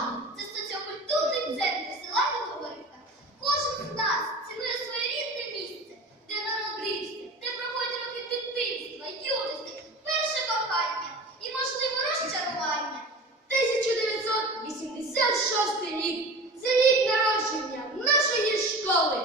школа це соціокультурний центр села Білогорівка. Кожен з нас цінує своє рідне місце, де народився, де проводить роки дитинства, перше кохання і, можливо, розчарування. 1986 рік це рік народження нашої школи.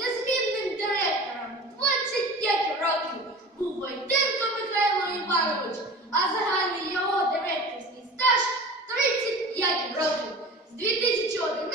Незмінним директором 25 років був Войтенко Михайло Іванович, а загальний його директорський стаж 35 років. З 2011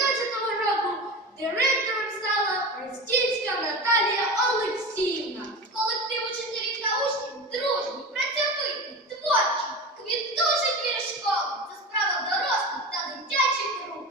року директором стала Ростінська Наталія Олексіївна. Колектив учителів та учнів дружній, працьовитий, творчий, квітучий двір школи. Це справа дорослих та дитячих рук.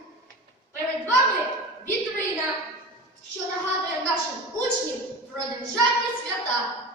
Перед вами вітрина, що нагадує нашим учням про державні свята,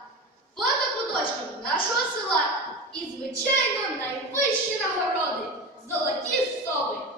фото куточків нашого села і, звичайно, найвищі нагороди золоті сови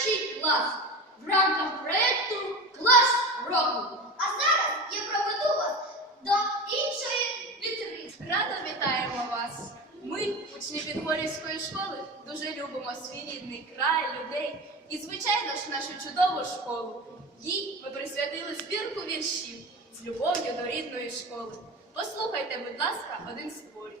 клас в рамках проєкту Клас року. А зараз я проведу вас до іншої вітрини. Радо вітаємо вас! Ми, учні Підгорівської школи, дуже любимо свій рідний край, людей і, звичайно ж, нашу чудову школу. Їй ми присвятили збірку віршів з любов'ю до рідної школи. Послухайте, будь ласка, один з творів.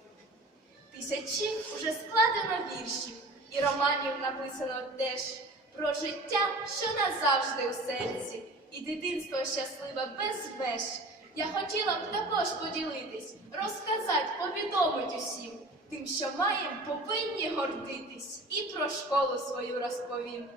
Тисячі уже складено віршів, і романів написано теж про життя, що назавжди у серці, і дитинство щасливе без меж. Я хотіла б також поділитись, розказати, повідомить усім. Тим, що маєм, повинні гордитись, і про школу свою розповім.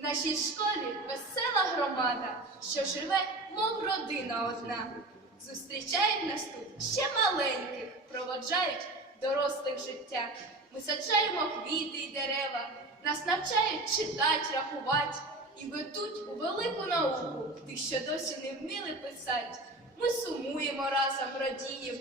В нашій школі весела громада, що живе, мов родина одна. Зустрічають нас тут ще маленьких, проводжають дорослих життя. Ми саджаємо квіти й дерева, нас навчають читати, рахувати і ведуть у велику науку тих, що досі не вміли писати. Ми сумуємо разом, радіємо.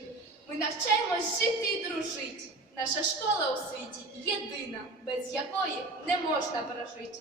Ми навчаємось жити і дружити. Наша школа у світі єдина, без якої не можна прожити.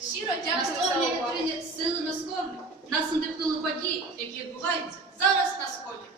Щиро дякую за увагу. сили на сході. Нас надихнули події, які відбуваються зараз на сході.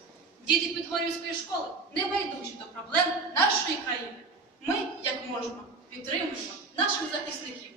Діти Підгорівської школи не байдужі до проблем нашої країни. Ми, як можемо, підтримуємо наших захисників,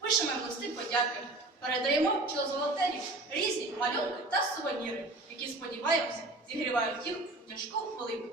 пишемо листи подяки, передаємо через волонтерів різні малюнки та сувеніри, які, сподіваємося, зігрівають їх в тяжку хвилину.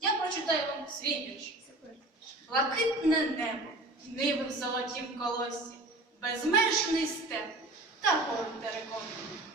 Я прочитаю вам свій вірш. Блакитне небо, ниви в золотім колосі, безмежний степ та терекони.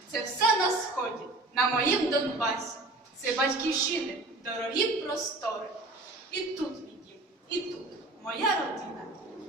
Це все на сході, на моїм Донбасі. Це батьківщини, дорогі простори. І тут мій дім, і тут моя родина.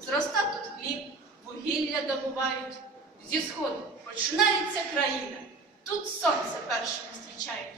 Зроста тут хліб, вугілля добувають. Зі сходу починається країна. Тут сонце першим зустрічають.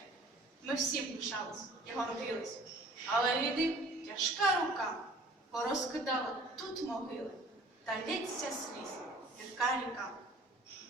Ми всім пишались і гордились, але війни тяжка рука порозкидала тут могили, та лється сліз, гірка ріка.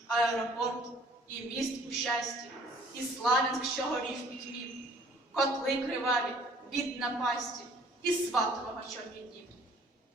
Аеропорт і міст у щасті, і Славянськ, що горів пітьмів, котли криваві, бід на пасті, і сватового чорні дні.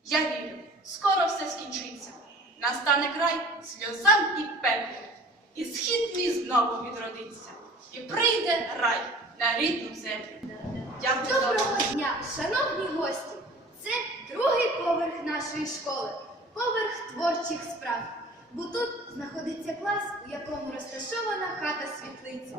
Я вірю, скоро все скінчиться, настане край сльозам і пеклі, і схід мій знову відродиться, і прийде рай на рідну землю. Дякую. Доброго дня, шановні гості! Це другий поверх нашої школи, поверх творчих справ. Бо тут знаходиться клас, у якому розташована хата світлиця,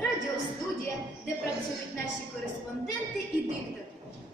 радіостудія, де працюють наші кореспонденти і диктори,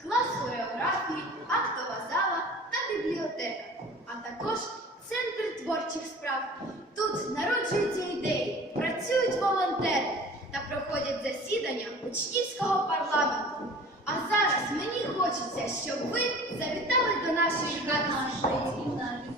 клас хореографії, актова зала бібліотека, а також центр творчих справ. Тут народжуються ідеї, працюють волонтери та проходять засідання учнівського парламенту. А зараз мені хочеться, щоб ви завітали до нашої світлиці.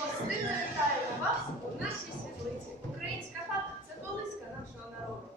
Гостинно вітаємо вас у нашій світлиці. Українська хата це колиска нашого народу.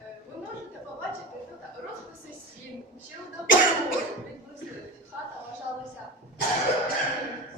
Е, Ви можете побачити тут розписи стін, що в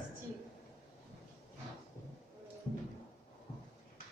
стін.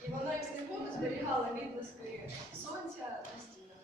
І воно як снігу зберігало відблиски сонця на стінах.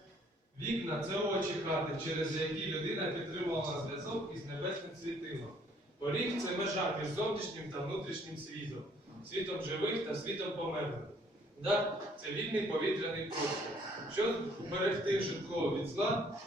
Вікна це очі хати, через які людина підтримувала зв'язок із небесним світилом. Поріг це межа між зовнішнім та внутрішнім світом, світом живих та світом померлих. Дах це вільний повітряний простір. Щоб берегти житло від зла,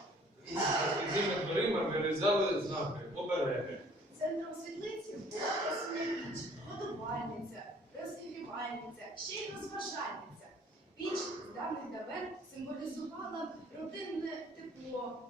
з підними дверима вирізали знаки, обереги. Центром світлиці була присутня піч, годувальниця, розігрівальниця, ще й розважальниця. Піч з давних давен символізувала родинне тепло.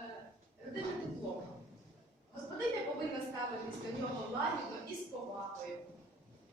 е, Родинне тепло. Господиня повинна ставитись до нього лагідно і з повагою.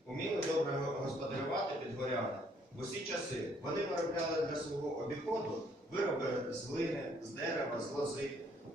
Уміли добре господарювати підгоряни. В усі часи вони виробляли для свого обіходу вироби з глини, з дерева, з лози.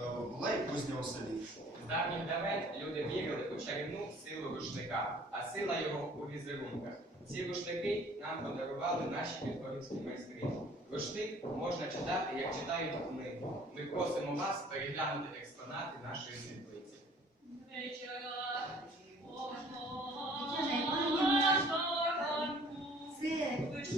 Е, Була і кузня у селі. Давніх давен люди вірили у чарівну силу рушника, а сила його у візерунках. Ці рушники нам подарували наші підгорівські майстри. Рушник можна читати, як читають книгу. Ми просимо вас переглянути експонати нашої світлиці.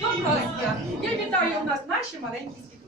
Доброго дня! Я вітаю у нас наші маленькі світлиці.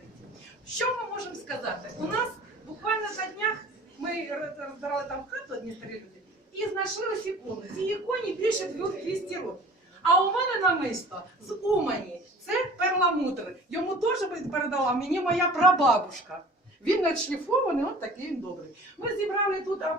Що можемо сказати? У нас буквально за днях ми роз- розбирали там хату одні старі люди і знайшли ось ікону. Цій іконі більше 200 років. А у мене намисто з Умані. Це перламутр. Йому теж передала мені моя прабабушка. Він надшліфований, от такий він добрий. Ми зібрали тут е,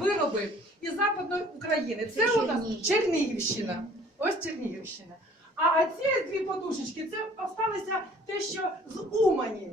вироби із Западної України. Це, Це у нас Чернігівщина. Ось Чернігівщина. А ці дві подушечки це осталося те, що з Умані.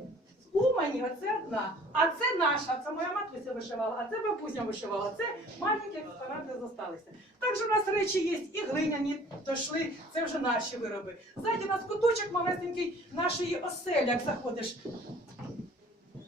З Умані оце одна. А це наша, це моя матуся вишивала, а це бабуся вишивала. Це маленькі експонати залишилися. Також у нас речі є і глиняні, то йшли, це вже наші вироби. Ззаді у нас куточок малесенький нашої оселі, як заходиш.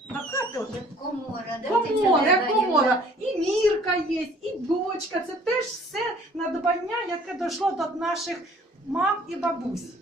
Хати от Комора, да? Комора, комора, і мірка є, і дочка. Це теж все надбання, яке дійшло до наших мам і бабусь.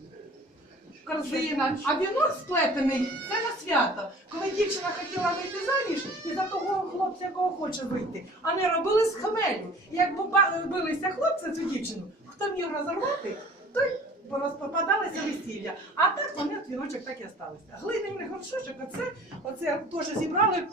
Корзина. А вінок сплетений це на свято. Коли дівчина хотіла вийти заміж і за того хлопця, якого хоче вийти, а не робили з хмелю. І як буба- билися хлопці цю дівчину, хто міг розорвати, той розпадалося весілля. А так вони віночок так і залишилися. Глиняний горшочок, оце, оце теж зібрали.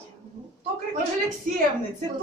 То Ольги Олексіївни, це теж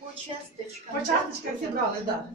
По часточкам. по часточках зібрали, так. Да.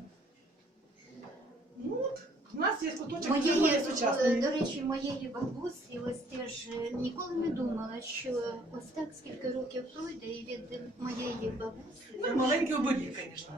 Ну, нас є куточок Моєї, сучасної. до речі, моєї бабусі ось теж е, ніколи не думала, що ось так скільки років пройде, і від моєї бабусі. Ну, маленький оберіг, звісно.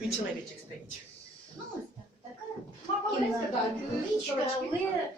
Він чоловічок стоїть. Ну, ось так, така Мама маленька, так. кімнатичка, але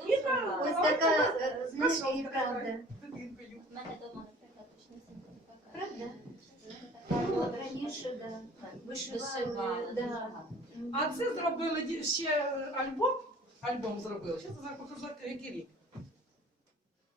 ось така, е, знаєте, і правда. У мене дома, наприклад, така. Правда? От раніше, да, вишивали, да. А це зробили ще альбом. Альбом зробили. Це зараз покажу який рік.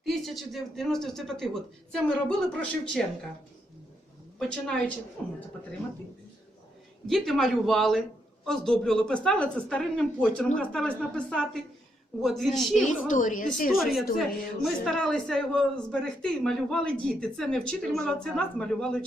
1995 год. Це ми робили про Шевченка. Починаючи, ну, можете потримати. Діти малювали, оздоблювали, писали це старинним почерком, осталось написати. От, вірші. Історія, історія. Це, історія ми старалися його зберегти і малювали діти. Це не вчитель малював, це нас малювали.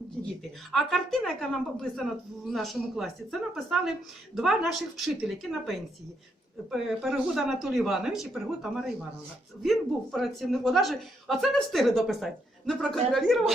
Діти. А картина, яка нам написана в нашому класі, це написали два наших вчителі, які на пенсії. Перегуд Анатолій Іванович і Перегуд Тамара Івановна. Він був працівник, вона ж, а це не встигли дописати. Не проконтролював.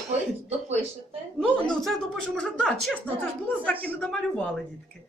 Допишете. Ну, ну це що може, да, чесно, це ж було так і не домалювали дітки.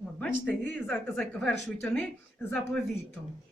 От, бачите, і завершують вони заповітом.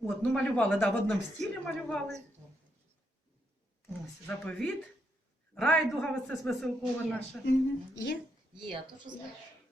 От, ну малювали, да, в одному стілі малювали. Ось, заповіт. Райдуга, це Веселкова наша. Є? Є, а то що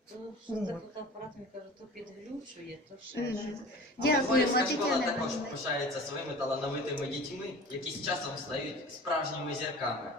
то що так фотоапарат, мені каже, то підглючує, то ще щось. Дякую, Підгорівська школа Тетяна також Іванівна. пишається своїми талановитими дітьми, які з часом стають справжніми зірками.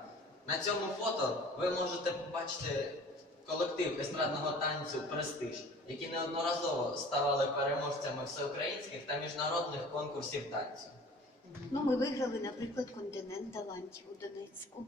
На цьому фото ви можете побачити колектив естрадного танцю Престиж, які неодноразово ставали переможцями всеукраїнських та міжнародних конкурсів танцю. Ну, ми виграли, наприклад, континент талантів у Донецьку.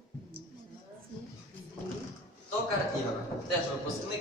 Токар Ігор, теж випускник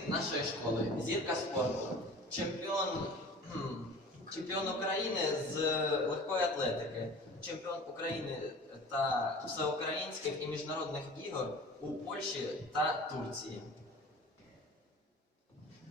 зірка спорту, чемпіон, чемпіон України з легкої атлетики, чемпіон України та всеукраїнських і міжнародних ігор у Польщі та Турції.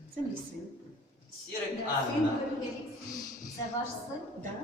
Це мій син. Сірик Анна. Це ваш син? Так.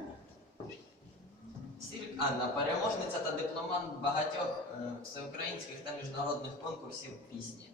Сірик Анна, переможниця та дипломант багатьох е, всеукраїнських та міжнародних конкурсів пісні.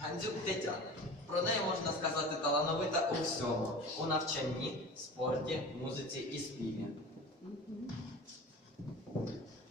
Гандзюк Тетяна. Про неї можна сказати талановита у всьому у навчанні, спорті, музиці і співі.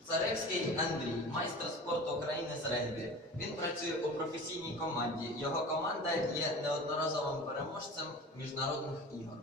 Царевський Андрій, майстер спорту України з регбі. Він працює у професійній команді. Його команда є неодноразовим переможцем міжнародних ігор.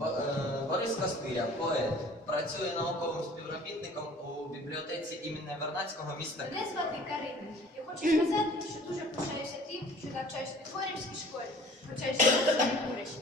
Е, Борис Каспиря, поет, працює науковим співробітником у бібліотеці імені Вернадського міста Мене звати Карина. Я хочу сказати, що дуже пишаюся тим, що навчаюсь в Підгорівській школі, хоча й живу в Підгорищі.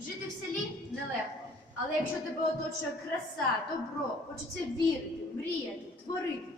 Жити в селі нелегко, але якщо тебе оточує краса, добро, хочеться вірити, мріяти, творити.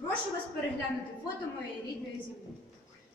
Прошу вас переглянути фото моєї рідної землі.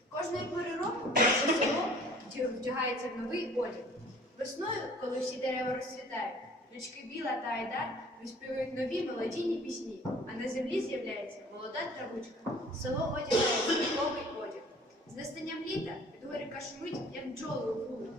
Кожної пори року наше село вдягається в новий одяг. Весною, коли всі дерева розцвітають, річки Біла та Айдар виспівують нові мелодійні пісні, а на землі з'являється молода травичка. Село одягається в новий одяг. З настанням літа підгорівка шумить, як бджоли у вулиці.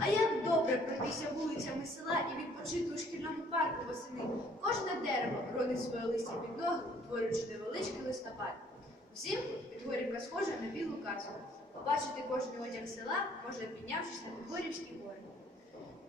А як добре пройтися вулицями села і відпочити у шкільному парку восени. Кожне дерево родить своє листя під ноги, утворюючи невеличкий листопад. Взимку підгорівка схожа на білу казку. Побачити кожний одяг села можна піднявшись на Підгорівські гори.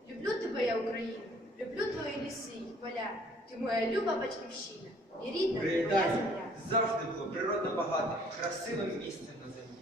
Люблю тебе, я Україна, люблю твої ліси й поля. Ти моя люба батьківщина і рідна моя земля. Завжди було природно багато, красивим місцем на землі.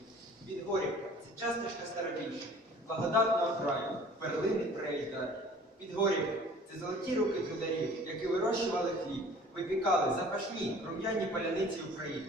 Підгорівка це часточка старобільша, благодатного краю, перлини Прейдар. Підгорівка це золоті руки трударів, які вирощували хліб, випікали запашні рум'яні паляниці України.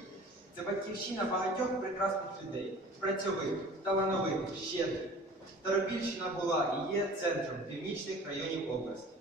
Це батьківщина багатьох прекрасних людей, працьовитих, талановитих, щедрих. Старобільщина була і є центром північних районів області.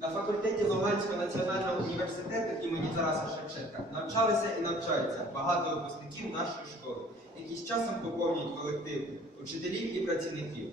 На факультеті Луганського національного університету імені Тараса Шевченка навчалися і навчаються багато випускників нашої школи, які з часом поповнюють колектив учителів і працівників.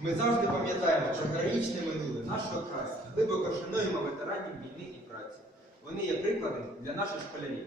Ми завжди пам'ятаємо про героїчне минуле нашого краю, глибоко шануємо ветеранів війни і праці. Вони є прикладом для наших школярів.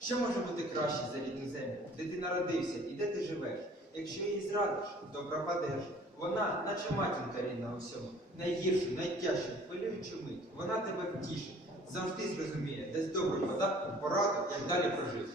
Що може бути краще за рідну землю, де ти народився і де ти живеш? Якщо її зрадиш, то пропадеш. Вона, наче матінка рідна у всьому, найгіршу, найтяжчу, хвилюючу мить. Вона тебе втішить, завжди зрозуміє, дасть вода пораду, як далі прожити.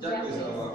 Дякую за увагу.